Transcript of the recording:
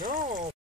No.